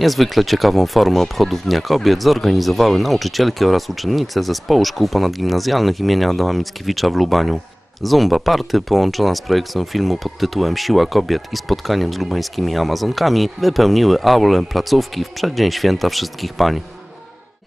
Niezwykle ciekawą formę obchodów Dnia Kobiet zorganizowały nauczycielki oraz uczennice Zespołu Szkół Ponadgimnazjalnych imienia Adama Mickiewicza w Lubaniu. Zumba Party, połączona z projekcją filmu pod tytułem Siła Kobiet i spotkaniem z lubańskimi Amazonkami, wypełniły aulę placówki w przeddzień święta wszystkich pań.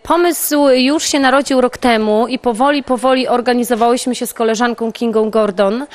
Pomysł już się narodził rok temu i powoli, powoli organizowałyśmy się z koleżanką Kingą Gordon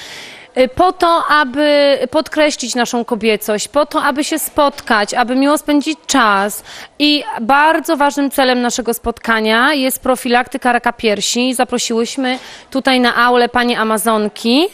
po to, aby podkreślić naszą kobiecość, po to, aby się spotkać, aby miło spędzić czas. I bardzo ważnym celem naszego spotkania jest profilaktyka raka piersi. Zaprosiłyśmy tutaj na aulę panie Amazonki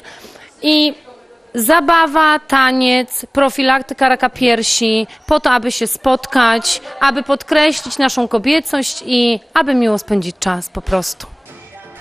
i Zabawa, taniec, profilaktyka raka piersi, po to, aby się spotkać, aby podkreślić naszą kobiecość i aby miło spędzić czas po prostu.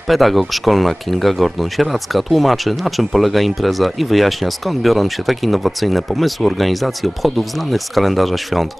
Pedagog szkolna Kinga Gordon-Sieracka tłumaczy, na czym polega impreza i wyjaśnia, skąd biorą się takie innowacyjne pomysły organizacji obchodów znanych z kalendarza świąt.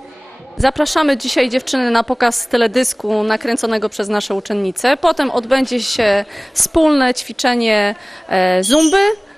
Zapraszamy dzisiaj dziewczyny na pokaz teledysku nakręconego przez nasze uczennice. Potem odbędzie się wspólne ćwiczenie e, zumby.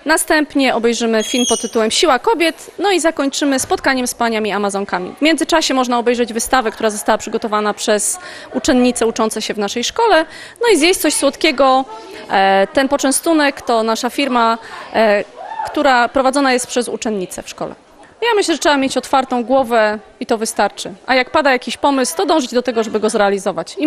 Następnie obejrzymy film pod tytułem Siła Kobiet, no i zakończymy spotkaniem z paniami Amazonkami. W międzyczasie można obejrzeć wystawę, która została przygotowana przez uczennice uczące się w naszej szkole, no i zjeść coś słodkiego. E, Ten poczęstunek to nasza firma, e, która prowadzona jest przez uczennice w szkole. Ja myślę, że trzeba mieć otwartą głowę i to wystarczy. A jak pada jakiś pomysł, to dążyć do tego, żeby go zrealizować. I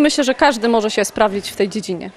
myślę, że każdy może się sprawdzić w tej dziedzinie.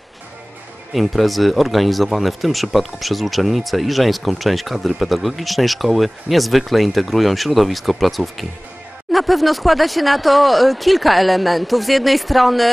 Imprezy organizowane w tym przypadku przez uczennice i żeńską część kadry pedagogicznej szkoły niezwykle integrują środowisko placówki. Na pewno składa się na to e, kilka elementów. Z jednej strony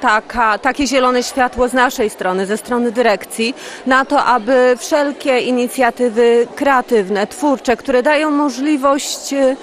taka, takie zielone światło z naszej strony, ze strony dyrekcji, na to, aby wszelkie inicjatywy kreatywne, twórcze, które dają możliwość e,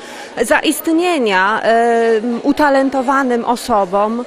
zaistnienia e, utalentowanym osobom,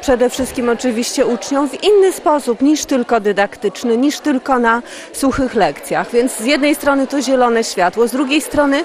przede wszystkim oczywiście uczniom, w inny sposób niż tylko dydaktyczny, niż tylko na suchych lekcjach. Więc z jednej strony to zielone światło, z drugiej strony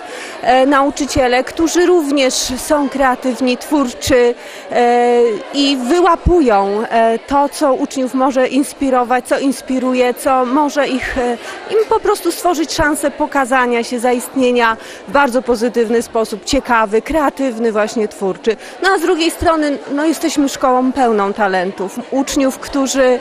nauczyciele, którzy również są kreatywni, twórczy e, i wyłapują e, to, co uczniów może inspirować, co inspiruje, co może ich e, im po prostu stworzyć szansę pokazania się, zaistnienia w bardzo pozytywny sposób, ciekawy, kreatywny, właśnie twórczy. No a z drugiej strony no, jesteśmy szkołą pełną talentów, uczniów, którzy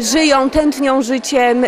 żyją, tętnią życiem.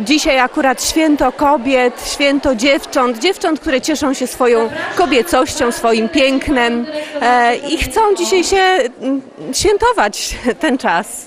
Dzisiaj akurat święto kobiet, święto dziewcząt, dziewcząt, które cieszą się swoją kobiecością, swoim pięknem e, i chcą dzisiaj się mm, świętować ten czas.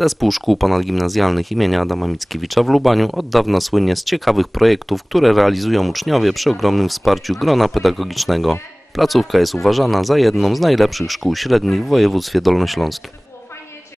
Zespół Szkół Ponadgimnazjalnych imienia Adama Mickiewicza w Lubaniu od dawna słynie z ciekawych projektów, które realizują uczniowie przy ogromnym wsparciu grona pedagogicznego. Placówka jest uważana za jedną z najlepszych szkół średnich w województwie dolnośląskim.